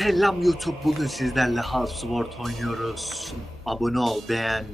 Selam YouTube. Bugün sizlerle House Sword oynuyoruz. Abone ol, beğen,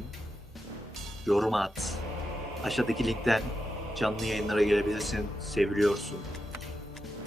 yorum at. Aşağıdaki linkten canlı yayınlara gelebilirsin. Seviliyorsun.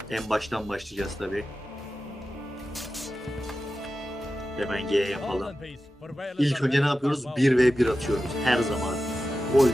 En baştan başlayacağız tabi. Hemen G yapalım. İlk önce ne yapıyoruz? 1 v 1 atıyoruz. Her zaman. Oy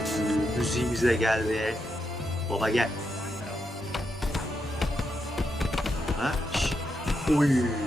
müziğimize gel ve baba gel. Ha? Oy.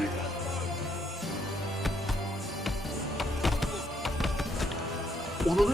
Onu da...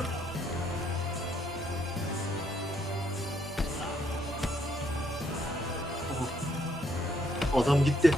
Aha. Adam gitti.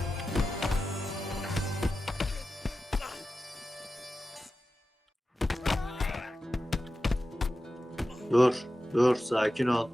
Dur, dur, sakin ol.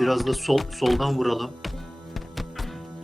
Biraz da sol soldan vuralım.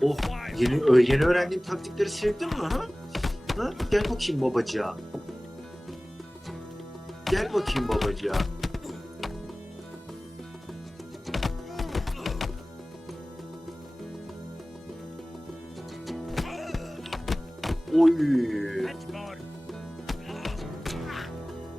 Oh, yeni yeni öğrendiğim taktikleri sevdin mi ha? Ha? Gel bakayım babacığa. Gel bakayım babacığa. Oy.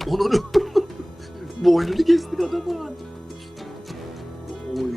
Onun boynunu kestik adamın. Oy.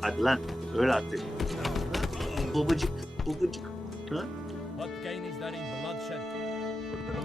Hadi lan öl artık. Babacık, babacık. Ha? What gain is there in bloodshed?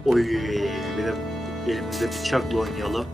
Oy. Bir de elimizde bıçakla oynayalım.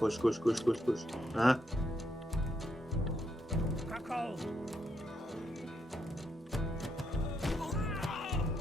Koş koş koş koş koş. Ha?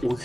Oy.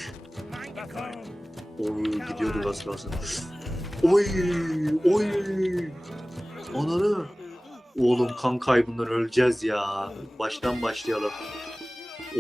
Oy gidiyorduk az kalsın. Oy oy. Ananı. Oğlum kan kaybından öleceğiz ya. Baştan başlayalım.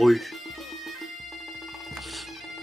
Oy.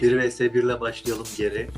1 vs 1 ile başlayalım geri.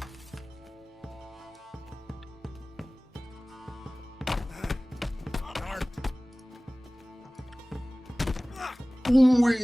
Oy,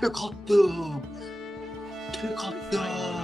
tek attım. Tek attım.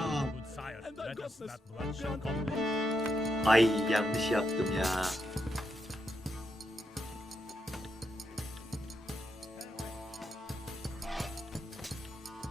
Ay yanlış yaptım ya.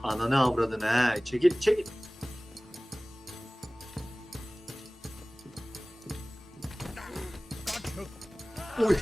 Ananı avradın ha. Çekil çekil. Uy.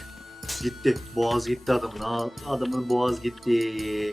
Gitti. Boğaz gitti adamın. Adamın boğaz gitti.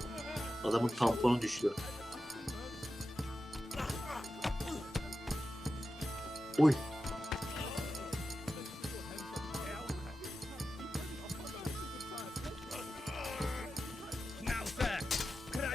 Adamın tamponu düştü.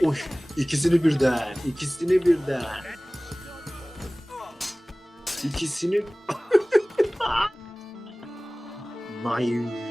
Oy, ikisini birden, ikisini birden. İkisini... nice.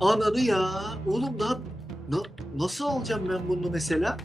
Ananı ya. Oğlum lan na, nasıl alacağım ben bunu mesela?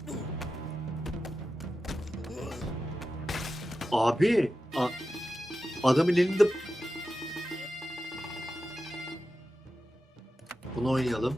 Abi, a, adamın elinde Bunu oynayalım.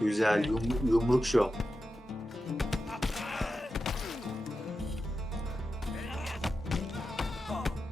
Güzel yum- yumruk şov.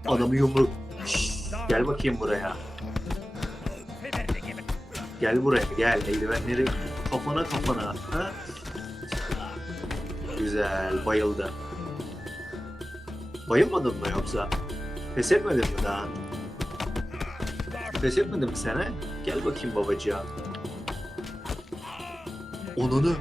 Adamı yumruk. Şşş, gel bakayım buraya. Gel buraya gel. Eldivenleri kafana kafana. Ha? Güzel bayıldı. Bayılmadın mı yoksa? Pes etmedin mi daha? Pes etmedin mi sen? Gel bakayım babacığım. Onunu.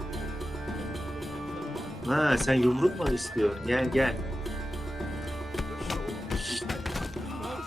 Ha sen yumruk mu istiyorsun? Gel gel.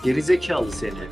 Gerizekalı seni.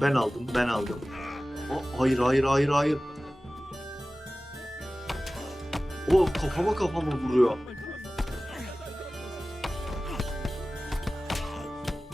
Ben aldım, ben aldım. Hayır, hayır, hayır, hayır. O kafama kafama vuruyor.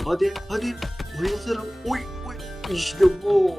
Hadi, hadi. Bayılırım. Oy, oy. İşte bu.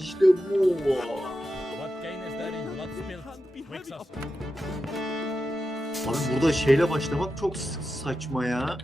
İşte bu. Abi burada şeyle başlamak çok saçma ya.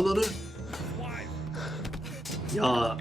Ananı. Ya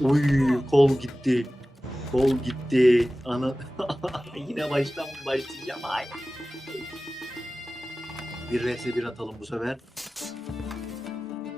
uy kol gitti. Kol gitti. Ana yine baştan başlayacağım? Ay. Bir vs bir atalım bu sefer.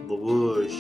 Babuş.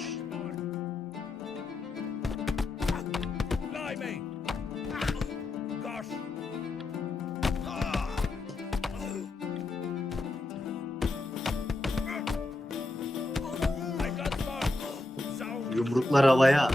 Yumruklar havaya.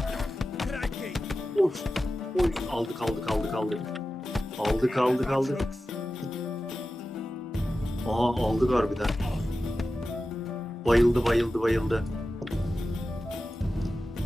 Oy. Oy. Aldık aldık aldık aldık. Aldık aldık aldık. Aha aldık harbiden. Bayıldı bayıldı bayıldı.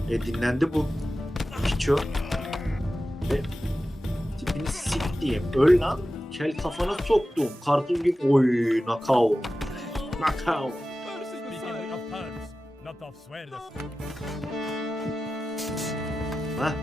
E dinlendi bu. Piço. E, tipini siktiğim. Öl lan. Kel kafana soktum. Karpuz gibi. Oy nakao. Nakao. Dark.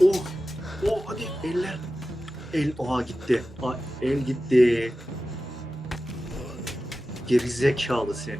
Oh. Oh hadi eller. El oha gitti. Aa, el gitti. Gerizekalı seni.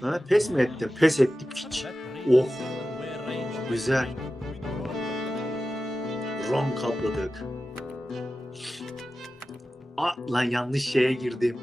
Ha, pes mi ettin? Pes etti piç. Oh. Güzel. Rom katladık. Aa, lan yanlış şeye girdim.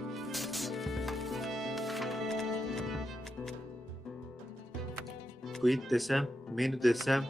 Quit desem, menü desem.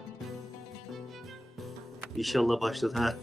İnşallah başladı. Ha.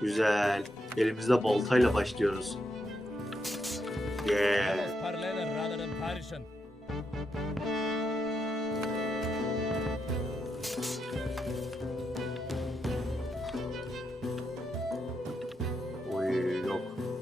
Güzel. Elimizde baltayla başlıyoruz. Yeah.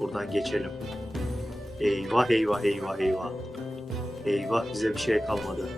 Buradan geçelim. Eyvah eyvah eyvah eyvah. Eyvah bize bir şey kalmadı.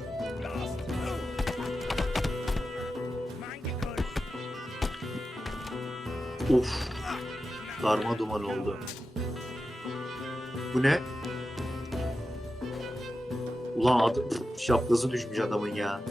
Uf. Darma duman oldu. Bu ne? Ulan adı, şapkası düşmüş adamın ya.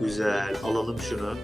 Güzel. Alalım şunu.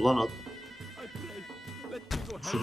Ulan ad...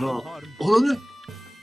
Al. Ananı!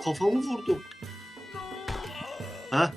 Kafamı vurdum. Ha?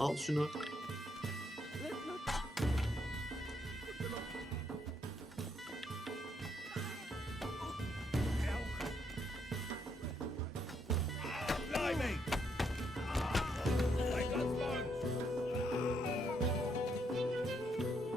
Al şunu.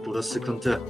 Burası sıkıntı.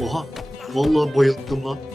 Oha! Vallahi bayılttım lan.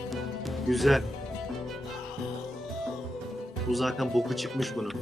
Güzel. Bu zaten boku çıkmış bunun.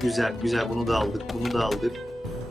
Güzel, güzel. Bunu da aldık, bunu da aldık.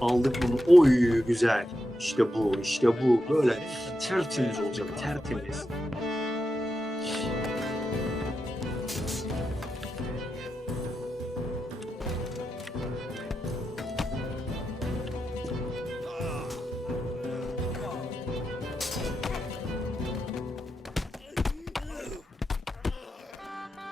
Aldık bunu. Oy güzel. İşte bu, işte bu. Böyle tertemiz olacak, tertemiz.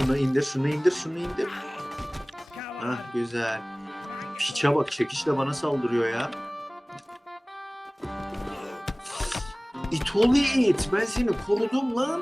Şunu indir, şunu indir, şunu indir. Hah güzel. Piçe bak çekişle bana saldırıyor ya. İt oğlu it. Ben seni korudum lan.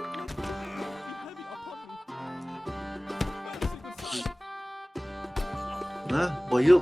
Ha bayıl.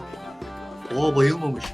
Oha bayılmamış.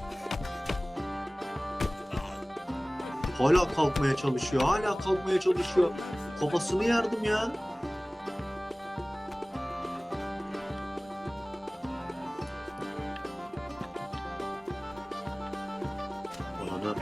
Hala kalkmaya çalışıyor. Hala kalkmaya çalışıyor. Kafasını yardım ya. Squander.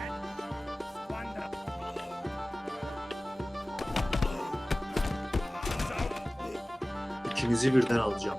İkinizi birden alacağım.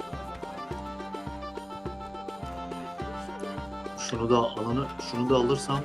Şunu da alanı, şunu da alırsam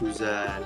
güzel.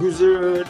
Güzel.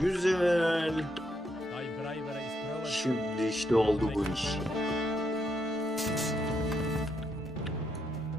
Güzel. İşte oldu bu iş.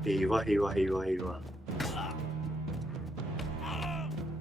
Eyvah eyvah eyvah eyvah.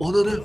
Ananı.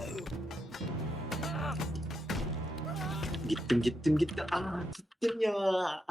Gittim gittim gittim. Aa, gittim ya.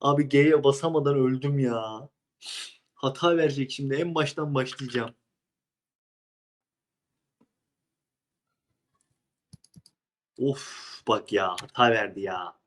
Abi G'ye basamadan öldüm ya. Hata verecek şimdi. En baştan başlayacağım. Of bak ya hata verdi ya.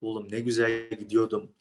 Oğlum ne güzel gidiyordum.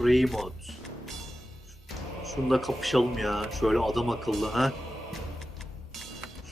Free mod. Şunda kapışalım ya. Şöyle adam akıllı ha.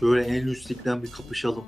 Şöyle en üstlikten bir kapışalım.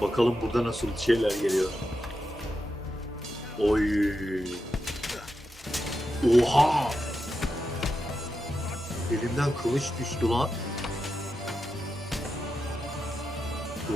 Bakalım burada nasıl şeyler geliyor. Oy. Oha. Elimden kılıç düştü lan.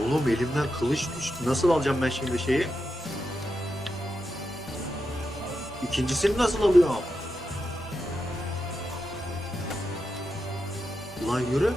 Oğlum elimden kılıç düştü. Nasıl alacağım ben şimdi şeyi? İkincisini nasıl alıyorum? Lan yürü.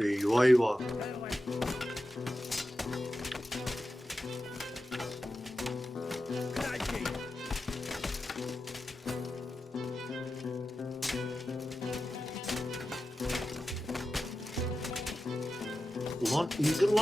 Eyvah eyvah.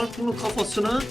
İndir lan şunun kafasını.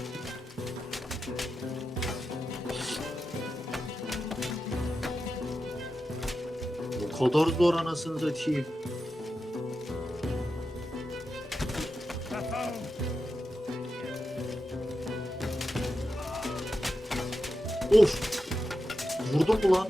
Bu kadar zor anasını satayım. Of! Vurdum mu lan?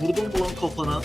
Vurdum mu kafana?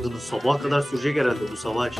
Avradını sabaha kadar sürecek herhalde bu savaş.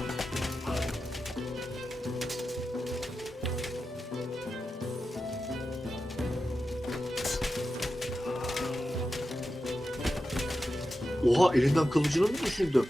Oha elinden kılıcını mı düşürdüm?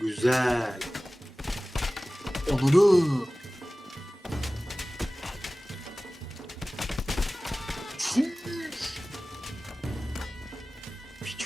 Güzel. Ananı.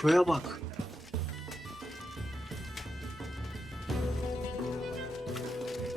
Piçoya bak.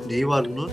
Neyi var bunun?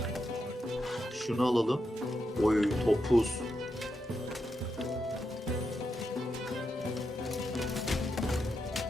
Şunu alalım. Oy topuz.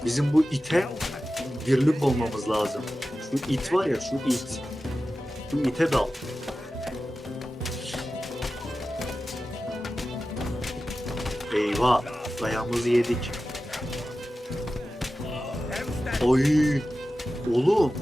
Bizim bu ite birlik olmamız lazım. Şu it var ya şu it. Şu ite dal. Eyvah. Dayağımızı yedik. Oy. Oğlum.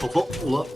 Kafa ula.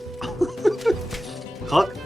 Kalk.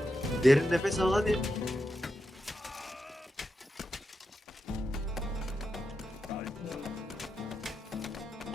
Derin nefes al hadi.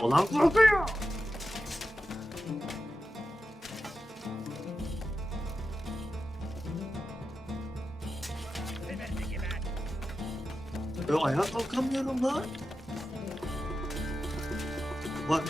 Alan korkuyor. Lan. Bak.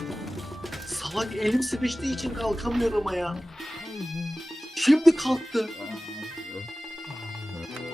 Salak elim sıkıştığı için kalkamıyorum ayağa. Şimdi kalktı.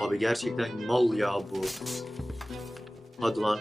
Abi gerçekten mal ya bu. Hadi lan.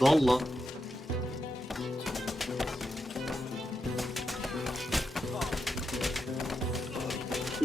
Dal.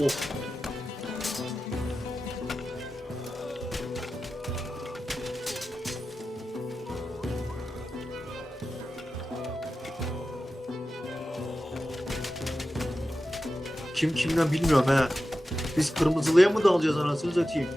Of. Kim kimden bilmiyorum he. Biz kırmızılıya mı dalacağız anasını satayım?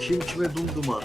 Kim kime dumduma?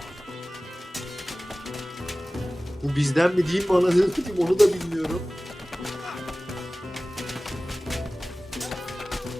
Bu bizden mi değil mi anasını satayım onu da bilmiyorum.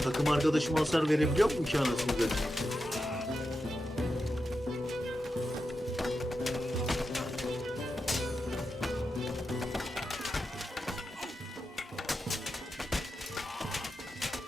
Takım arkadaşım hasar verebiliyor mu ki anasını satayım?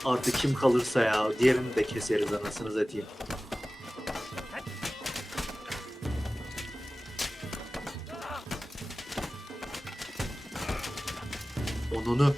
Artık kim kalırsa ya diğerini de keseriz anasını satayım. Onunu.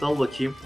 Dal bakayım.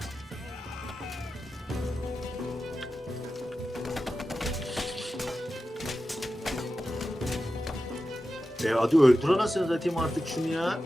E hadi öldür anasını satayım artık şunu ya.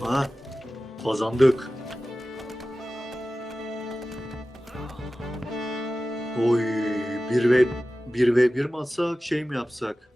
Ha, kazandık. 1 ve 1 ve 1 mi atsak, şey mi yapsak?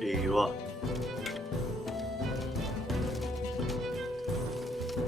Eyvah.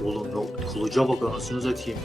Oğlum ne kılıca bak anasını satayım.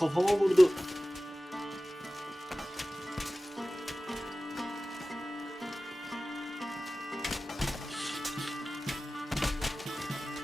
Kafama vurdu.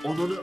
Onunu...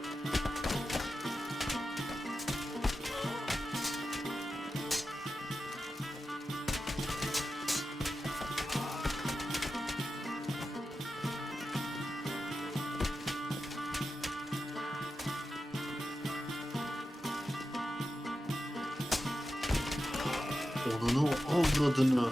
avradını.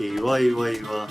Eyvah eyvah eyvah.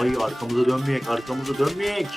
Ay arkamıza dönmeyek, arkamıza dönmeyek.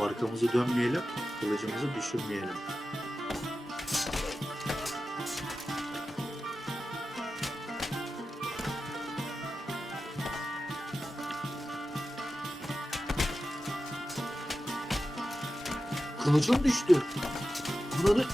Arkamızı dönmeyelim, kılıcımızı düşürmeyelim. Kılıcım düştü. Bunları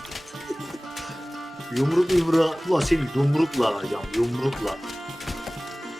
yumruk yumruğa, ulan seni yumrukla alacağım, yumrukla.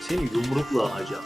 Seni yumrukla alacağım.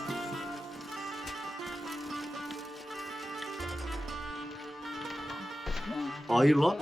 Hayır lan.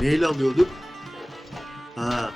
Neyle alıyorduk? Ha.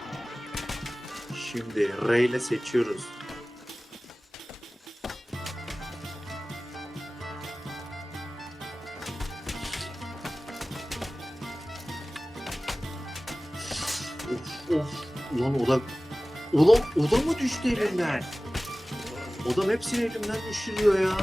Şimdi R ile seçiyoruz. Ulan. Ulan o da mı düştü elimden? Adam hepsini elimden düşürüyor ya.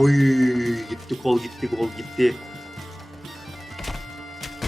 Oy gitti kol gitti gol gitti.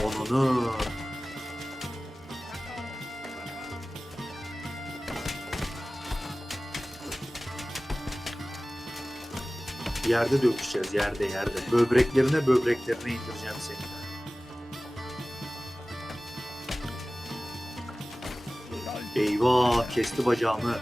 Ananı. Yerde dövüşeceğiz yerde yerde. Böbreklerine böbreklerine indireceğim seni. Eyvah kesti bacağımı.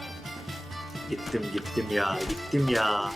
Gittim gittim ya gittim ya.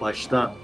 Baştan.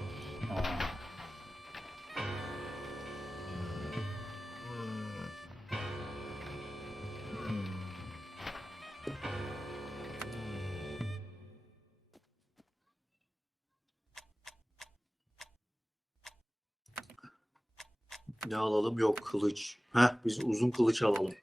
Ne alalım? Yok kılıç. Heh biz uzun kılıç alalım.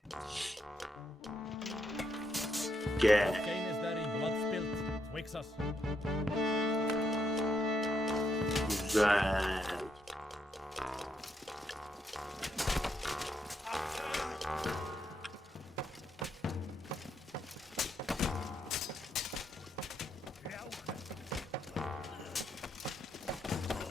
Us. Güzel.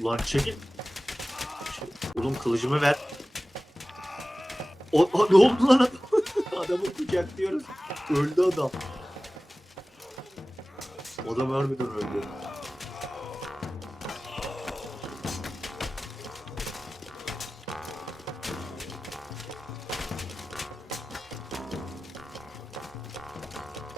Ulan çekil. Oğlum kılıcımı ver. O, o- ne oldu lan adam? Adamı kucaklıyoruz. Öldü adam. Adam harbiden öldü.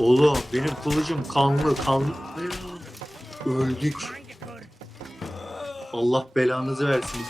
Oğlum benim kılıcım kanlı kanlı. Öldük. Allah belanızı versin.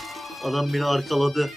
Adam beni arkaladı.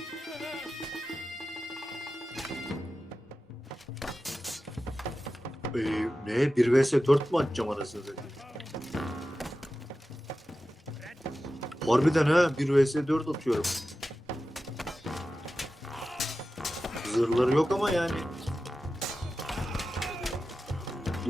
Ee, ne? 1 vs 4 mü atacağım anasını satayım? Harbiden ha 1 vs 4 atıyorum. Zırhları yok ama yani.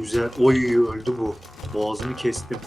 Güzel. Oy öldü bu. Boğazını kestim.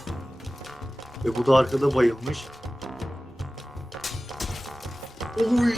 Ve bu da arkada bayılmış. Oy!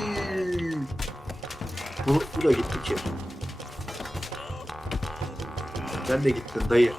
Bu, bu da gitti ki. Sen de gittin dayı.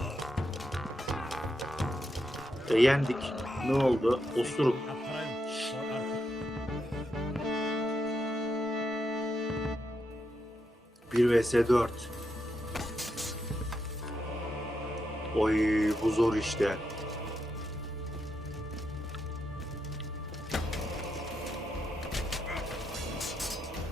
E, yendik. Ne oldu? Osuruk. 1 vs 4. Oy bu zor işte.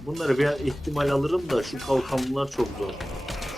Bunları bir ihtimal alırım da şu kalkanlılar çok zor.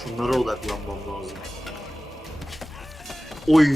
Şunlara odaklanmam lazım. Oy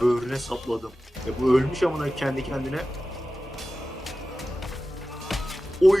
böğrüne sapladım. E bu ölmüş amına kendi kendine. Oy.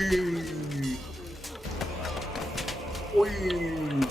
Oy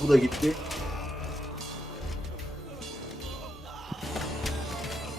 bu da gitti.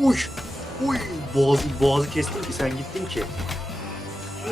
Uy. Uy boğazı, boğazı kestin ki sen gittin ki.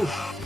Uf.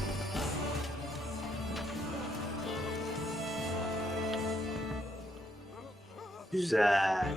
Güzel.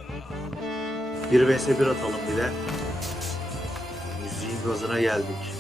1 vs 1 atalım bir de. Müziğin gazına geldik.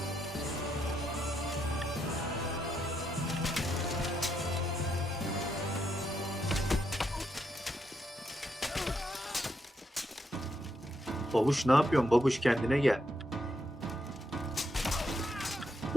Babuş ne yapıyorsun? Babuş kendine gel.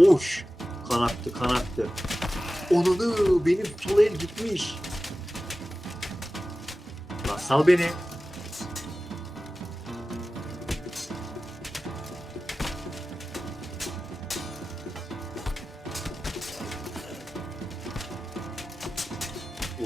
Oş! Kanattı kanattı. Onunu benim sol el gitmiş. Lan sal beni.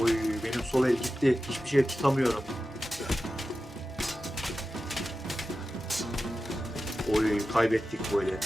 Oy benim sol el gitti. Hiçbir şey tutamıyorum. Kaybettik eli.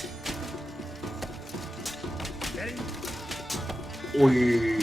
Oy.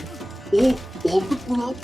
Oh aldık mı lan?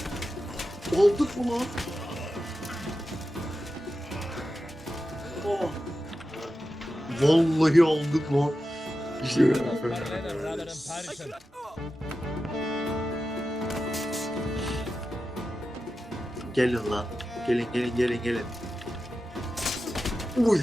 Aldık mı lan? Oh. Vallahi aldık lan. Gelin lan. Gelin gelin gelin gelin. Uy,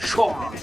şak.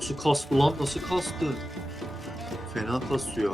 Nasıl kastı lan? Nasıl kastı? Fena kasıyor.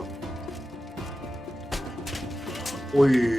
Oy.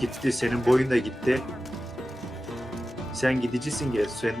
Gitti. Senin boyun da gitti. Sen gidicisin gel. Sen...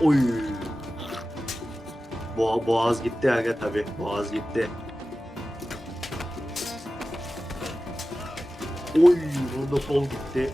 Oy. Boğa, boğaz gitti aga tabi. Boğaz gitti. Oy burada kol gitti.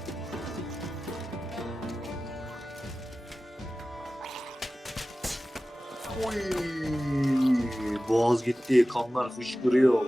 Gitti. Kanlar fışkırıyor.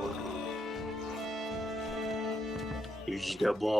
İşte bu.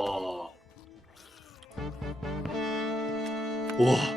Oh.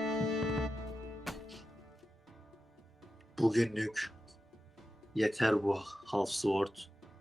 Bugünlük yeter bu Half Sword.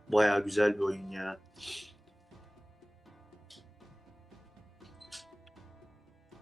Baya güzel bir oyun ya.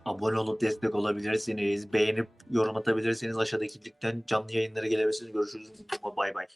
Abone olup destek olabilirsiniz. Beğenip yorum atabilirsiniz. Aşağıdaki linkten canlı yayınlara gelebilirsiniz. Görüşürüz. Bay bay.